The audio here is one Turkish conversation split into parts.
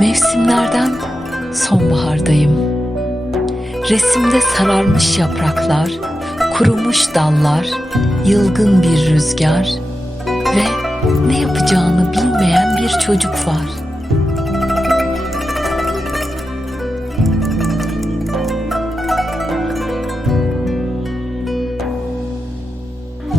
Mevsimlerden sonbahardayım. Resimde sararmış yapraklar, kurumuş dallar, yılgın bir rüzgar ve ne yapacağını bilmeyen bir çocuk var.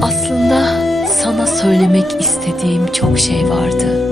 Aslında sana söylemek istediğim çok şey vardı.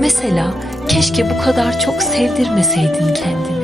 Mesela keşke bu kadar çok sevdirmeseydin kendini.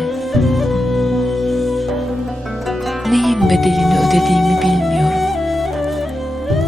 Neyin bedelini ödediğimi bilmiyorum.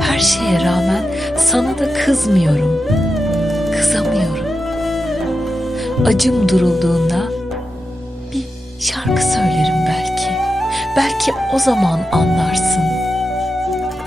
Her şeye rağmen sana da kızmıyorum. Kızamıyorum. Acım durulduğunda bir şarkı söylerim belki. Belki o zaman anlarsın.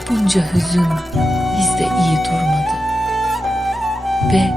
Bunca hüzün bizde iyi durmadı. Ve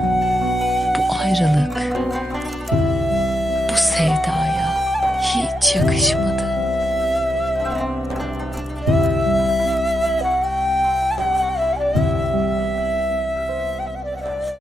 bu ayrılık bu sevdaya hiç yakışmadı.